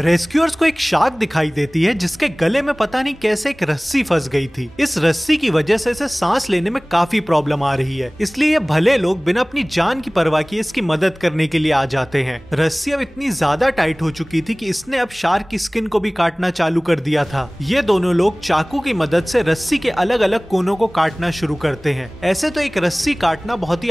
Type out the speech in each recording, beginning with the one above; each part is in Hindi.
रेस्क्यूअर्स को एक शार्क दिखाई देती है, जिसके गले में पता नहीं कैसे एक रस्सी फंस गई थी। इस रस्सी की वजह से इसे सांस लेने में काफ़ी प्रॉब्लम आ रही है। इसलिए ये भले लोग बिना अपनी जान की परवाह किए इसकी मदद करने के लिए आ जाते हैं। रस्सी अब इतनी ज़्यादा टाइट हो चुकी थी कि इसने अब शार्क की स्किन को भी काटना चालू कर दिया था। ये दोनों लोग चाकू की मदद से रस्सी के अलग अलग कोनों को काटना शुरू करते हैं। ऐसे तो एक रस्सी काटना बहुत ही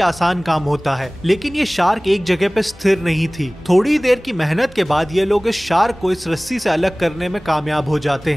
आसान काम होता है, लेकिन ये शार्क एक जगह पे स्थिर नहीं थी। थोड़ी देर की मेहनत के बाद ये लोग इस शार्क को इस रस्सी से अलग करने में कामयाब हो जाते हैं।